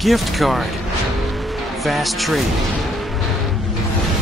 Gift card. Fast trade.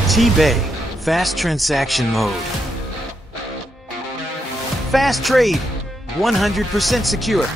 T-Bay. Fast transaction mode. Fast trade. 100% secure.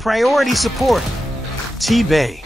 Priority support. T-Bay.